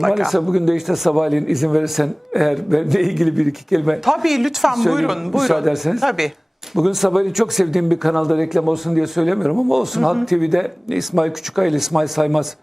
Maalesef bugün de işte sabahleyin izin verirsen eğer benimle ilgili bir iki kelime Tabii lütfen buyurun. buyurun. ederseniz. Tabii. Bugün sabahleyin çok sevdiğim bir kanalda reklam olsun diye söylemiyorum ama olsun. Halk TV'de İsmail Küçükay ile İsmail Saymaz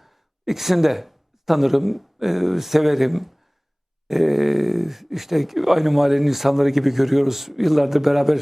ikisini de tanırım, e, severim. E, işte aynı mahallenin insanları gibi görüyoruz. Yıllardır beraber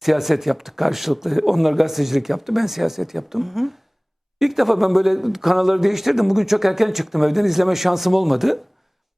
siyaset yaptık karşılıklı. Onlar gazetecilik yaptı, ben siyaset yaptım. İlk defa ben böyle kanalları değiştirdim. Bugün çok erken çıktım evden. izleme şansım olmadı.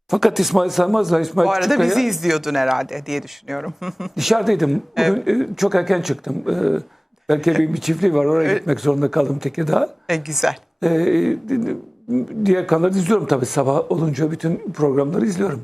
Fakat İsmail Saymaz'la İsmail Bu arada Küçükkaya- bizi izliyordun herhalde diye düşünüyorum. Dışarıdaydım. Bugün e, çok erken çıktım. E, belki bir, bir çiftliği var. Oraya Evet. gitmek zorunda kaldım Tekirdağ. e, güzel. E, diğer kanalları izliyorum tabii. Sabah olunca bütün programları izliyorum.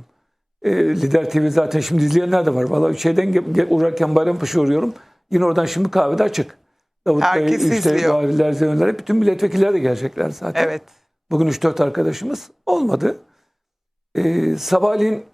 Lider TV zaten şimdi izleyenler de var. Vallahi şeyden uğrarken Bayrampaşa uğruyorum. Yine oradan şimdi kahvede açık. Davut Herkes işte izliyor. valiler, hep bütün milletvekilleri de gelecekler zaten. Evet. Bugün 3-4 arkadaşımız olmadı. Ee, sabahleyin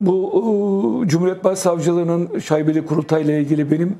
bu o, Cumhuriyet Başsavcılığı'nın şaibeli kurultayla ilgili benim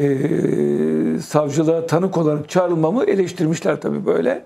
e, savcılığa tanık olarak çağrılmamı eleştirmişler tabii böyle.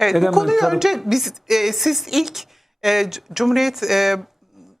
Evet Neden bu konuyu böyle tanı- önce biz e, siz ilk e, C- Cumhuriyet e,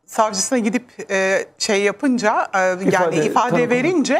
savcısına gidip e, şey yapınca e, yani İfade, ifade tanık verince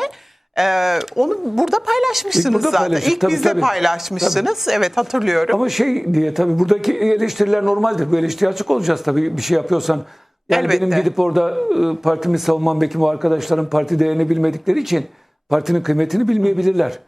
e, onu burada paylaşmışsınız İlk burada zaten. paylaştık, İlk tabii, bizde tabii. paylaşmışsınız. Evet hatırlıyorum. Ama şey diye tabii buradaki eleştiriler normaldir. Bu eleştiri açık olacağız tabii bir şey yapıyorsan. Yani Elbette. benim gidip orada e, partimi savunmam belki bu arkadaşlarım parti değerini bilmedikleri için partinin kıymetini bilmeyebilirler.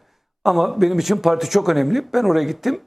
Ama benim için parti çok önemli. Ben oraya gittim.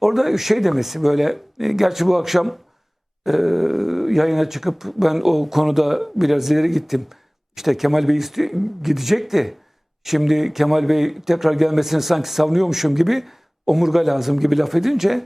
Orada şey demesi böyle e, gerçi bu akşam e, yayına çıkıp ben o konuda biraz ileri gittim. İşte Kemal Bey gidecekti. Şimdi Kemal Bey tekrar gelmesini sanki savunuyormuşum gibi omurga lazım gibi laf edince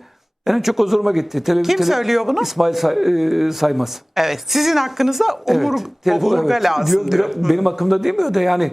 benim çok huzuruma gitti. Televiz- Kim tele- söylüyor bunu? İsmail Say- e, Saymaz. Evet sizin hakkınızda Evet, omur, telefon- omurga evet. lazım Diyor, diyor. Benim hakkımda demiyor da yani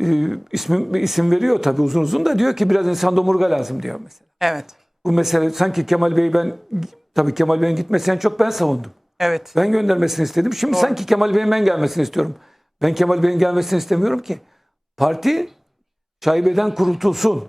e, ismim, isim veriyor tabii uzun uzun da diyor ki biraz insanda omurga lazım diyor mesela. Evet. Bu mesele sanki Kemal Bey ben tabii Kemal Bey'in gitmesini çok ben savundum. Evet. Ben göndermesini istedim. Şimdi sanki Kemal Bey'in ben gelmesini istiyorum. Ben Kemal Bey'in gelmesini istemiyorum ki. Parti şaibeden kurutulsun.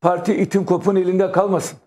Parti itin kopun elinde kalmasın.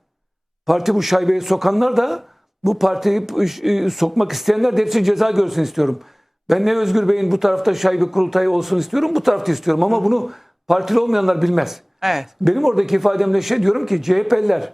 Parti bu şaibeyi sokanlar da bu partiyi e, sokmak isteyenler de hepsi ceza görsün istiyorum. Ben ne Özgür Bey'in bu tarafta şaibe kurultayı olsun istiyorum, bu tarafta istiyorum. Ama bunu partili olmayanlar bilmez. Evet. Benim oradaki ifademde şey diyorum ki CHP'liler,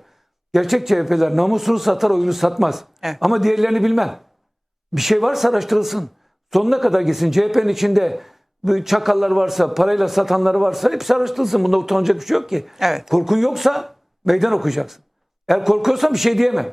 gerçek CHP'liler namusunu satar oyunu satmaz. Evet. Ama diğerlerini bilmem. Bir şey varsa araştırılsın. Sonuna kadar gitsin. CHP'nin içinde çakallar varsa, parayla satanları varsa hepsi araştırılsın. Bunda utanacak bir şey yok ki. Evet. Korkun yoksa meydan okuyacaksın. Eğer korkuyorsan bir şey diyemem.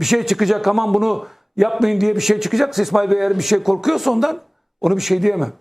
Bir şey çıkacak aman bunu yapmayın diye bir şey çıkacaksa İsmail Bey eğer bir şey korkuyorsa ondan onu bir şey diyemem.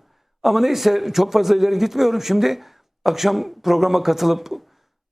Ama neyse çok fazla ileri gitmiyorum. Şimdi akşam programa katılıp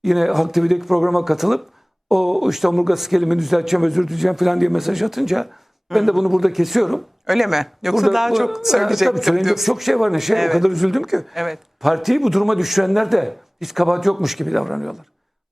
yine Halk TV'deki programa katılıp o işte omurgası kelimi düzelteceğim özür dileyeceğim falan diye mesaj atınca ben de bunu burada kesiyorum. Öyle mi? Yoksa Burada, daha bu- çok tabii söyleyecektim söyleyecek diyorsun. çok şey var ne şey Evet. o kadar üzüldüm ki. Evet. Partiyi bu duruma düşürenler de hiç kabahat yokmuş gibi davranıyorlar.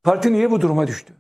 Parti niye bu duruma düştü?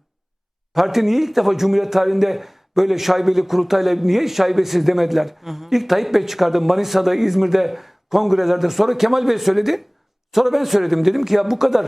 Parti niye ilk defa Cumhuriyet tarihinde böyle şaibeli kurultayla niye şaibesiz demediler? İlk Tayyip Bey çıkardı Manisa'da, İzmir'de, kongrelerde. Sonra Kemal Bey söyledi. Sonra ben söyledim. Dedim ki ya bu kadar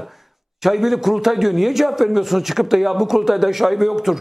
şaibeli kurultay diyor. Niye cevap vermiyorsunuz çıkıp da ya bu kurultayda şaibe yoktur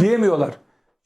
diyemiyorlar.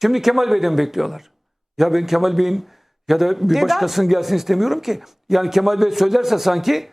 Şimdi Kemal Bey'den bekliyorlar. Ya ben Kemal Bey'in ya da bir Neden? başkasının gelsin istemiyorum ki. Yani Kemal Bey söylerse sanki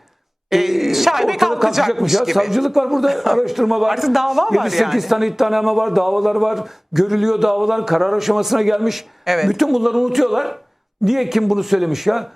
Ee, şaibe ortalık kalkacakmış ya. gibi. Savcılık var burada, araştırma var. Artık dava var 7-8 yani. tane iddianame var, davalar var. Görülüyor davalar, karar aşamasına gelmiş. Evet. Bütün bunları unutuyorlar. Niye kim bunu söylemiş ya?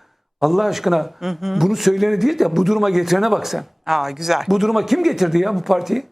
Allah aşkına bunu söyleyeni değil de bu duruma getirene bak sen. Aa güzel. Bu duruma kim getirdi ya bu partiyi?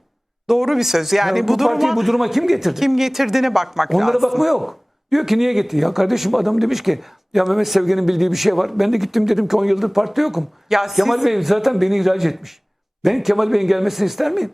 Doğru bir söz. Yani Ya bu, bu partiyi duruma bu duruma kim getirdi? kim getirdiğine bakmak Onlara lazım. bakma yok. Diyor ki niye gitti? Ya kardeşim adam demiş ki ya Mehmet Sevgen'in bildiği bir şey var. Ben de gittim dedim ki 10 yıldır partide yokum. Ya siz- Kemal Bey zaten beni ihraç etmiş. Ben Kemal Bey'in gelmesini ister miyim?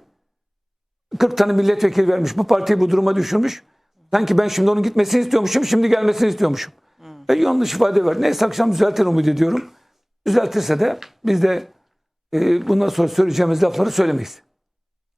40 tane milletvekili vermiş. Bu partiyi bu duruma düşürmüş. Sanki ben şimdi onun gitmesini istiyormuşum. Şimdi gelmesini istiyormuşum. E, yanlış ifade ver. Neyse akşam düzeltir umut ediyorum. Düzeltirse de biz de e, bundan sonra söyleyeceğimiz lafları söylemeyiz.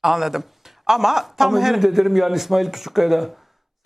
Anladım. Ama tam Ama her... ümit ederim yarın İsmail Küçükkaya'da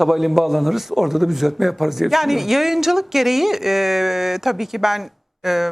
sabahleyin bağlanırız. Orada da bir düzeltme yaparız diye Yani yayıncılık gereği e, tabii ki ben e,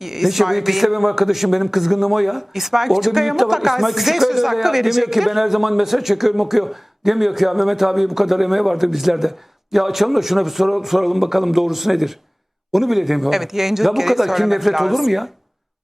Neşe İsmail Bey'i Bey'in istemem arkadaşım benim kızgınlığım o ya. İsmail Küçükkaya mutlaka İsmail size Küçükkaya söz da hakkı ya. Demiyor ki verecektir. ben her zaman mesaj çekiyorum okuyor. Demiyor ki ya Mehmet abi bu kadar emeği vardır bizlerde. Ya açalım da şuna bir sor- soralım bakalım doğrusu nedir? Onu bile demiyorlar. Evet, yayıncılık Ya bu gereği kadar söylemek nefret olur lazım. mu ya?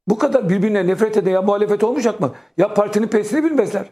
Bu kadar birbirine nefret eden ya muhalefet olmayacak mı? Ya partinin pesini bilmezler.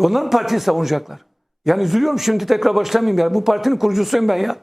Onların partiyi savunacaklar. Yani üzülüyorum şimdi tekrar başlamayayım ya. Bu partinin kurucusuyum ben ya.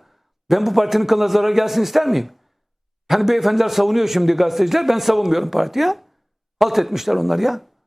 Ben bu partinin kanına zarar gelsin ister miyim? Hani beyefendiler savunuyor şimdi gazeteciler. Ben savunmuyorum partiye. Halt etmişler onlar ya.